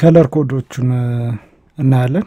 color ኮዶቹን እናያለን።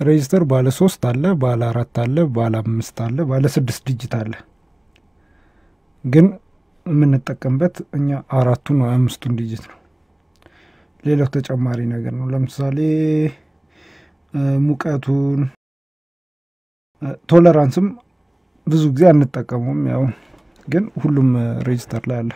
resistor ባለ ሶስት አለ፣ ባለ አራት አለ፣ ባለ አምስት አለ፣ ባለ ስድስት digit አለ። ግን የምንጠቀምበት እኛ አራቱን ወይ አምስቱን digit ነው። ሌላው ተጨማሪ ነገር ነው። ለምሳሌ ሙቀቱን፣ tolerance ም ብዙ ጊዜ አንጠቀሙም። ያው ግን ሁሉም resistor ላይ አለ።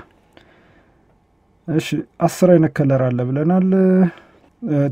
እሺ አስር አይነት color አለ ብለናል።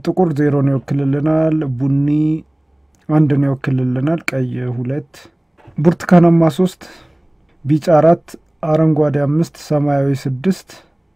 ጥቁር ዜሮን ይወክልልናል። ቡኒ አንድን ይወክልልናል። ቀይ ሁለት፣ ብርቱካናማ ሶስት፣ ቢጫ አራት፣ አረንጓዴ አምስት፣ ሰማያዊ ስድስት፣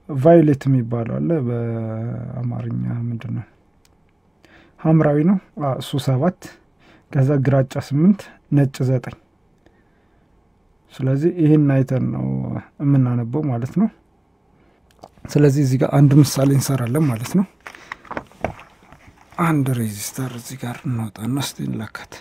violet የሚባለው አለ በአማርኛ ምንድን ነው? ሐምራዊ ነው እሱ ሰባት፣ ከዛ ግራጫ ስምንት፣ ነጭ ዘጠኝ። ስለዚህ ይህን አይተን ነው የምናነበው ማለት ነው። ስለዚህ እዚህ ጋር አንድ ምሳሌ እንሰራለን ማለት ነው። አንድ resistor እዚህ ጋር እናውጣና እስቲ እንለካት።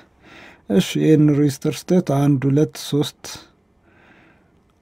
እሺ ይህን resistor ስተት አንድ ሁለት ሶስት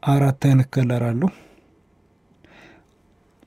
አራት አይነት color አለው።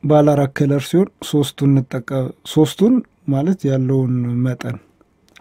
ባለ አራት color ሲሆን ሶስቱን እንጠቀ ሶስቱን ማለት ያለውን መጠን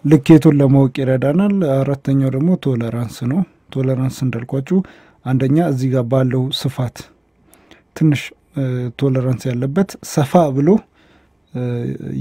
ልኬቱን ለማወቅ ይረዳናል። አራተኛው ደግሞ tolerance ነው። tolerance እንዳልኳችሁ አንደኛ እዚህ ጋር ባለው ስፋት ትንሽ tolerance ያለበት ሰፋ ብሎ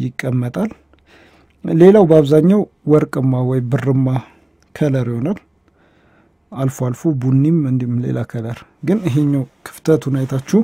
ይቀመጣል። ሌላው በአብዛኛው ወርቅማ ወይ ብርማ color ይሆናል። አልፎ አልፎ ቡኒም እንዲሁም ሌላ color ግን ይሄኛው ክፍተቱን አይታችሁ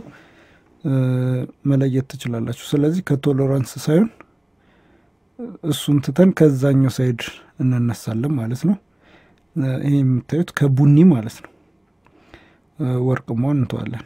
መለየት ትችላላችሁ። ስለዚህ ከ tolerance ሳይሆን እሱን ትተን ከዛኛው ሳይድ እንነሳለን ማለት ነው። ይሄ የምታዩት ከቡኒ ማለት ነው። ወርቅማውን እንተዋለን።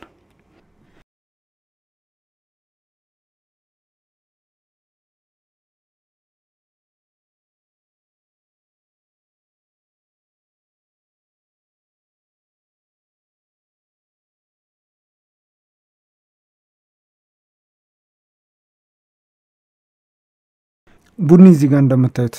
ቡኒ እዚህ ጋር እንደምታዩት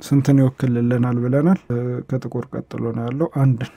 ስንትን ይወክልልናል ብለናል። ከጥቁር ቀጥሎ ነው ያለው አንድን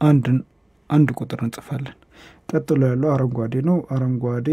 አንድን አንድ ቁጥር እንጽፋለን። ቀጥሎ ያለው አረንጓዴ ነው። አረንጓዴ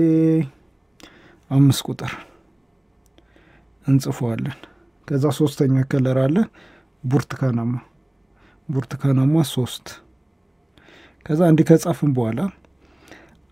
አምስት ቁጥር እንጽፈዋለን። ከዛ ሶስተኛ ከለር አለ ብርቱካናማ ብርቱካናማ ሶስት ከዛ እንዲህ ከጻፍን በኋላ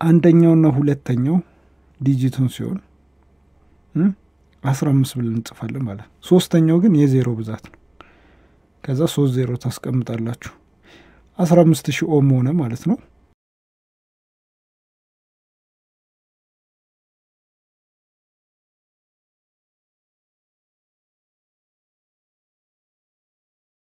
አንደኛውና ሁለተኛው ዲጂቱን ሲሆን አስራ አምስት ብለን እንጽፋለን ማለት ነው። ሶስተኛው ግን የዜሮ ብዛት ነው። ከዛ ሶስት ዜሮ ታስቀምጣላችሁ። አስራ አምስት ሺህ ኦም ሆነ ማለት ነው።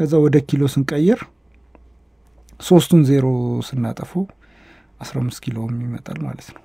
ከዛ ወደ ኪሎ ስንቀይር ሶስቱን ዜሮ ስናጠፉ አስራ አምስት ኪሎ ይመጣል ማለት ነው።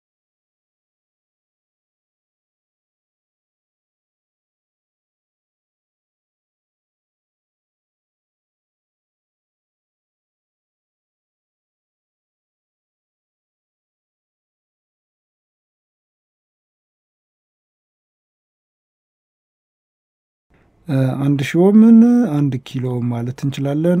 አንድ ሺህ ኦምን አንድ ኪሎ ማለት እንችላለን።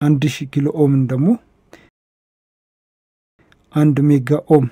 አንድ ሺህ ኪሎ ኦምን ደግሞ አንድ ሜጋ ኦም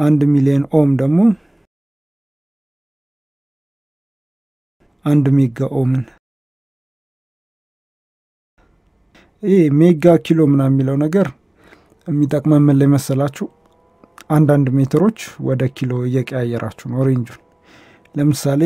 አንድ ሚሊዮን ohm ደግሞ አንድ mega ohm ን ይህ mega kilo ምናምን የሚለው ነገር የሚጠቅመን ምን ላይ መሰላችሁ? አንዳንድ ሜትሮች ወደ kilo እየቀያየራችሁ ነው range ኡን። ለምሳሌ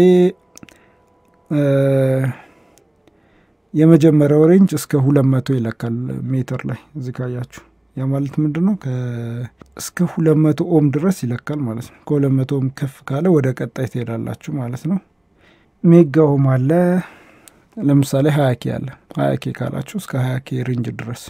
የመጀመሪያው range እስከ ሁለት መቶ ይለካል ሜትር ላይ እዚህ ካያችሁ ያ ማለት ምንድን ነው? እስከ ሁለት መቶ ohm ድረስ ይለካል ማለት ነው። ከሁለት መቶ ohm ከፍ ካለ ወደ ቀጣይ ትሄዳላችሁ ማለት ነው። mega ohm አለ፣ ለምሳሌ ሀያ K አለ ሀያ K ካላችሁ እስከ ሀያ K range ድረስ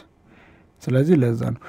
ስለዚህ ለዛ ነው።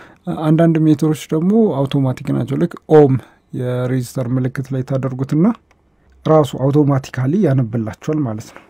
አንዳንድ ሜትሮች ደግሞ አውቶማቲክ ናቸው። ልክ ohm የ resistor ምልክት ላይ ታደርጉትና ራሱ automatically ያነብላቸዋል ማለት ነው።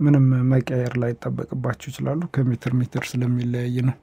ምንም መቀየር ላይ ይጠበቅባቸው ይችላሉ። ከሜትር ሜትር ስለሚለያይ ነው።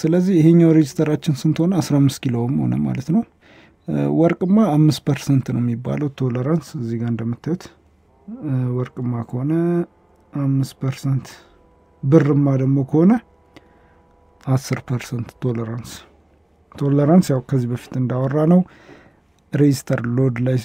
ስለዚህ ይሄኛው resistor ኣችን ስንት ሆነ? አስራ አምስት kilo ohm ሆነ ማለት ነው። ወርቅማ አምስት percent ነው የሚባለው tolerance እዚህ ጋር እንደምታዩት ወርቅማ ከሆነ አምስት percent ብርማ ደግሞ ከሆነ አስር percent tolerance tolerance ያው ከዚህ በፊት እንዳወራነው resistor load ላይ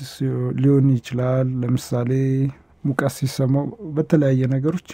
ሊሆን ይችላል። ለምሳሌ ሙቀት ሲሰማው በተለያየ ነገሮች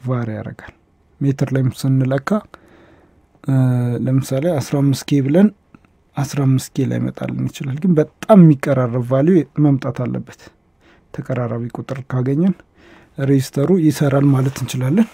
vary ያደርጋል። ሜትር ላይም ስንለካ ለምሳሌ አስራ አምስት K ብለን አስራ አምስት K ላይ መጣልን ይችላል። ግን በጣም የሚቀራረብ value መምጣት አለበት። ተቀራራቢ ቁጥር ካገኘን resistor ኡ ይሰራል ማለት እንችላለን።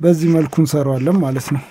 በዚህ መልኩ እንሰራዋለን ማለት ነው።